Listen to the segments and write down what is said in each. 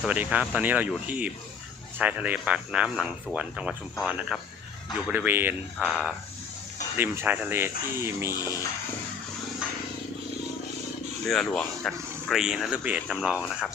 สวัสดีครับ ตอนนี้เราอยู่ที่ชายทะเลปากน้ำหลังสวนจังหวัดชุมพรนะครับ อยู่บริเวณริมชายทะเลที่มีเรือหลวงจากกรีนฤเบศจำลองนะครับ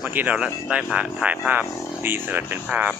เมื่อกี้เราได้ถ่ายภาพดีเซิร์ตเป็นภาพ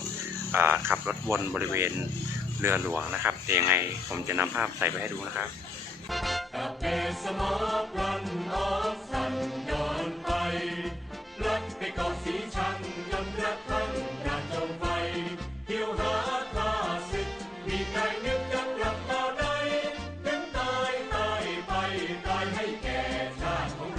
าขับรถวนบริเวณเรือหลวงนะครับแต่ยังไงผมจะนำภาพใส่ไปให้ดูนะครับ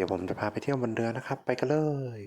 ดี๋ยวผมจะพาไปเที่ยวบนเรือนะครับ ไปกันเลย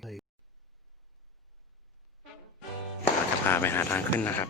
เราจะพาไปหาทางขึ้นนะครับ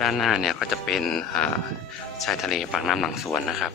ด้านหน้าเนี่ยก็จะเป็นชายทะเลปากน้ำหลังสวนนะครับ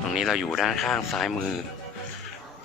ตรงนี้เราอยู่ด้านข้างซ้ายมือ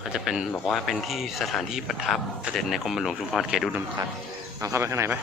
ก็จะเป็นบอกว่าเป็นที่สถานที่ประทับเสด็จในกรมหลวงชุมพรเขตอุดมศัดิ์ลองเข้าไปข้างในปะ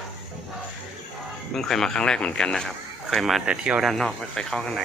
เพิ่งเคยมาครั้งแรกเหมือนกันนะครับ เคยมาแต่เที่ยวด้านนอกไม่เคยเข้าข้างใน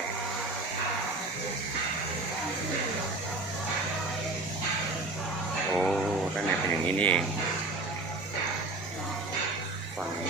างในเป็นอย่างนี้นี่เอง ฝั่งนี้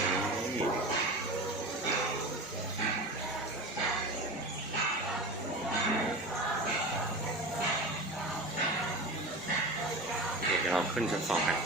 เคเดี๋ยวเราขึ้นชั้นสองกัน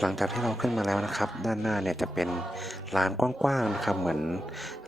หลังจากที่เราขึ้นมาแล้วนะครับ ด้านหน้าเนี่ยจะเป็นลานกว้างๆนะครับ เหมือน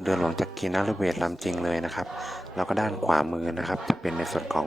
เรือหลวงจักรีนฤเบศลำจริงเลยนะครับ แล้วก็ด้านขวามือนะครับ จะเป็นในส่วนของ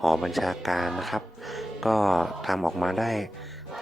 หอบัญชาการนะครับ ก็ทำออกมาได้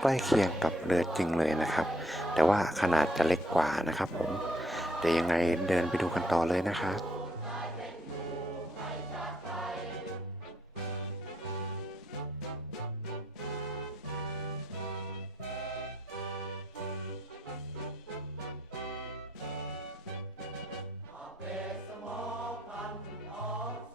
ใกล้เคียงกับเรือจริงเลยนะครับ แต่ว่าขนาดจะเล็กกว่านะครับผมเดี๋ยวยังไงเดินไปดูกันต่อเลยนะครับ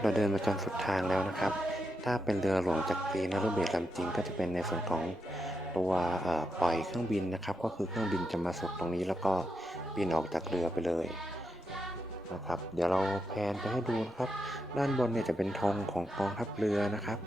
เราเดินมาจนสุดทางแล้วนะครับ ถ้าเป็นเรือหลวงจากกรีนฤเบศลำจริงก็จะเป็นในส่วนของตัวปล่อยเครื่องบินนะครับ ก็คือเครื่องบินจะมาสุกตรงนี้ แล้วก็บินออกจากเรือไปเลยนะครับ เดี๋ยวเราแพนไปให้ดูนะครับ ด้านบนเนี่ยจะเป็นธงของกองทัพเรือนะครับ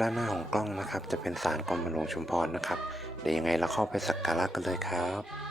ด้านหน้าของกล้องนะครับ จะเป็นศาลกรมหลวงชุมพรนะครับ เดี๋ยวยังไงเราเข้าไปสักการะกันเลยครับ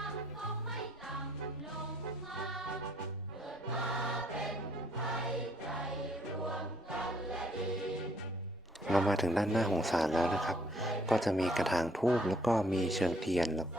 เรามาถึงด้านหน้าของศาลแล้วนะครับ ก็จะมีกระถางทูบแล้วก็มีเชิงเทียนแล้ว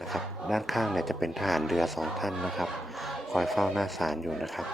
นะครับ ด้านข้างเนี่ยจะเป็นทหารเรือสองท่านนะครับ คอยเฝ้าหน้าศาลอยู่นะครับ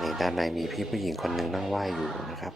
นี่ด้านในมีพี่ผู้หญิงคนหนึ่งนั่งไหว้อยู่นะครับ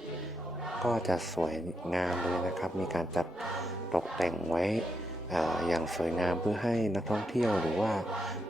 ก็จะสวยงามเลยนะครับ มีการจัดตกแต่งไว้อออย่างสวยงามเพื่อให้นักท่องเที่ยวหรือว่า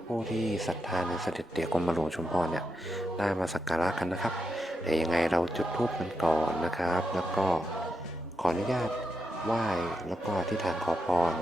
ผู้ที่ศรัทธาในเสด็จเตี่ยกรมหลวงชุมพรเนี่ยได้มาสักการะกันนะครับเดี๋ยวยังไงเราจุดธูปกันก่อนนะครับ แล้วก็ ขออนุญาตไหว้แล้วก็อธิษฐานขอพร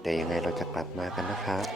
เดี๋ยวยังไงเราจะกลับมากันนะครับ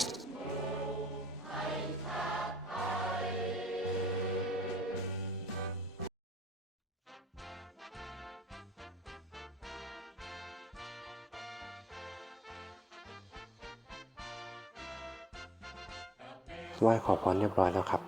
ไหว้ขอพรเรียบร้อยแล้วครับ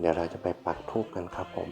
เดี๋ยวเราจะไปปักธูปกันครับผม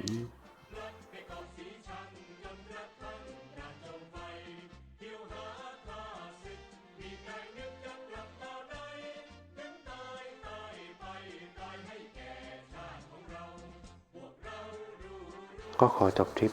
ก็ขอจบทริป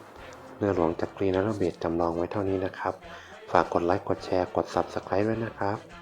เรือหลวงจักรีนรเบศจำลองไว้เท่านี้นะครับ ฝากกดไลค์ กดแชร์ กด Subscribe ด้วยนะครับ